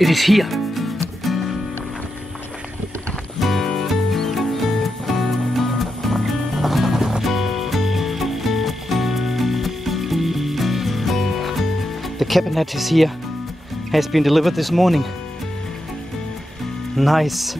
It is here. The cabinet is here. Has been delivered this morning. Nice.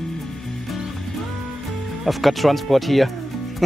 I've got transport here.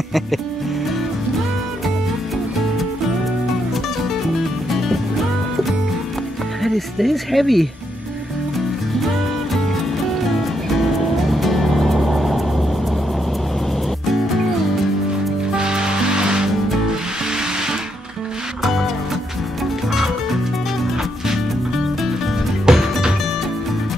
that is that is heavy.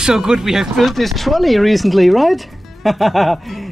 So good we have built this trolley recently, right?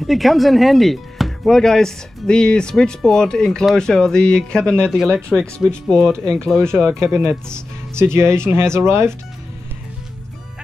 it comes in handy. Well guys, the switchboard enclosure, the cabinet, the electric switchboard enclosure cabinets situation has arrived.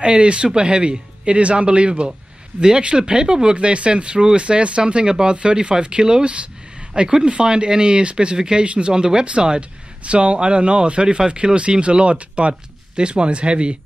It is super heavy. It is unbelievable. The actual paperwork they sent through says something about 35 kilos. I couldn't find any specifications on the website. So I don't know, 35 kilos seems a lot, but this one is heavy.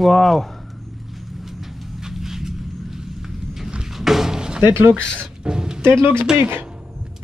Wow. That looks that looks big.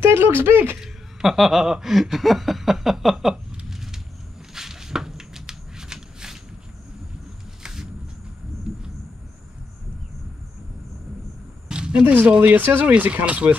That looks big. and this is all the accessories it comes with.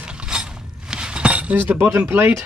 This is the bottom plate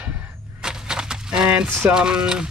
and some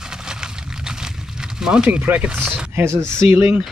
mounting brackets. Has a ceiling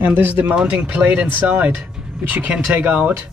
and this is the mounting plate inside which you can take out.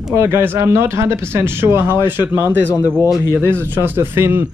Well guys I'm not 100% sure how I should mount this on the wall here. This is just a thin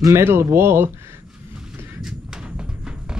metal wall.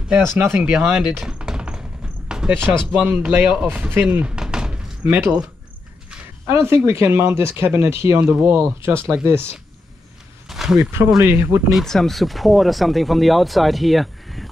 There's nothing behind it. That's just one layer of thin metal. I don't think we can mount this cabinet here on the wall just like this. We probably would need some support or something from the outside here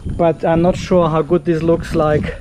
but I'm not sure how good this looks like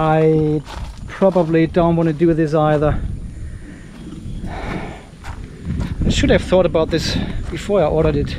I probably don't want to do this either. I should have thought about this before I ordered it.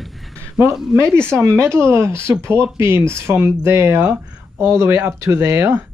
Well, maybe some metal support beams from there all the way up to there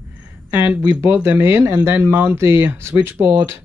and we bolt them in and then mount the switchboard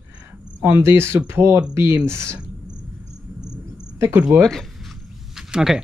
on these support beams. That could work. Okay,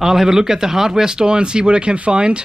I'll have a look at the hardware store and see what I can find.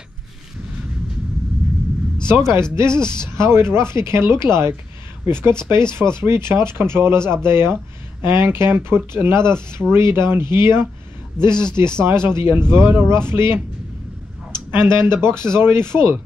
So guys, this is how it roughly can look like. We've got space for three charge controllers up there and can put another three down here. This is the size of the inverter roughly. And then the box is already full.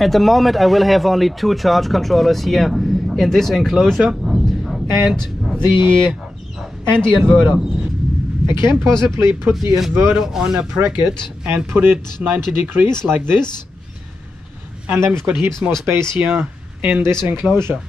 At the moment I will have only two charge controllers here in this enclosure and the and the inverter. I can possibly put the inverter on a bracket and put it 90 degrees like this and then we've got heaps more space here in this enclosure.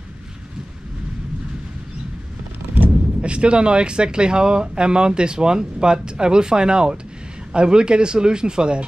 I still don't know exactly how I mount this one, but I will find out. I will get a solution for that.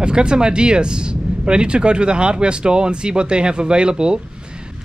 I've got some ideas, but I need to go to the hardware store and see what they have available.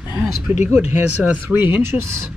Ah, it's pretty good. It has uh, three hinges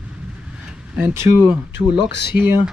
and two two locks here.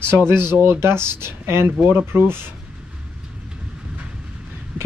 So this is all dust and waterproof.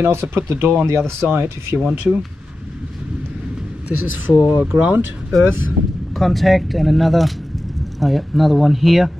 Can also put the door on the other side if you want to. This is for ground, earth contact and another, oh yeah, another one here.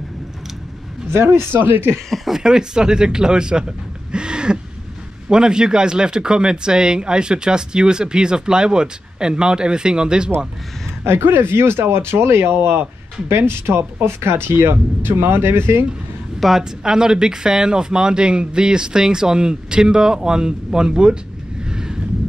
Very solid, very solid enclosure. one of you guys left a comment saying I should just use a piece of plywood and mount everything on this one. I could have used our trolley, our bench top offcut here to mount everything but I'm not a big fan of mounting these things on timber on on wood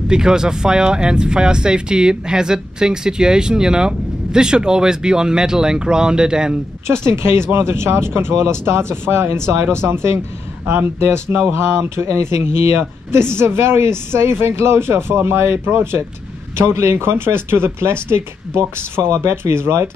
because of fire and fire safety hazard thing situation you know. This should always be on metal and grounded and just in case one of the charge controllers starts a fire inside or something um, there's no harm to anything here. This is a very safe enclosure for my project totally in contrast to the plastic box for our batteries, right?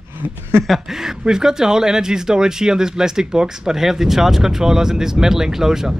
We've got the whole energy storage here on this plastic box, but have the charge controllers in this metal enclosure.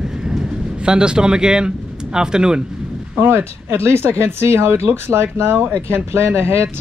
Thunderstorm again, afternoon. All right, at least I can see how it looks like now. I can plan ahead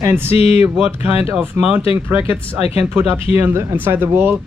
and see what kind of mounting brackets I can put up here in the, inside the wall.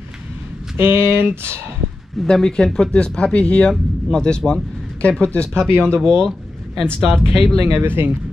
And then we can put this puppy here, not this one, can put this puppy on the wall and start cabling everything.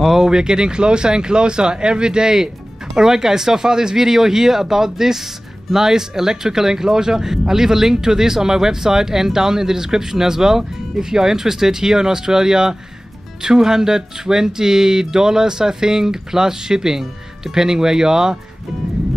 Oh, we're getting closer and closer every day. All right, guys, so far this video here about this nice electrical enclosure. I'll leave a link to this on my website and down in the description as well. If you are interested here in Australia, $220 I think plus shipping depending where you are.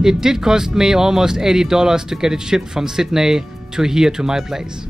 It did cost me almost $80 to get it shipped from Sydney to here to my place.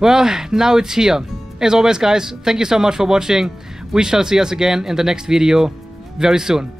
Well, now it's here. As always guys, thank you so much for watching. We shall see us again in the next video very soon.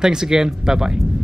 Thanks again. Bye bye.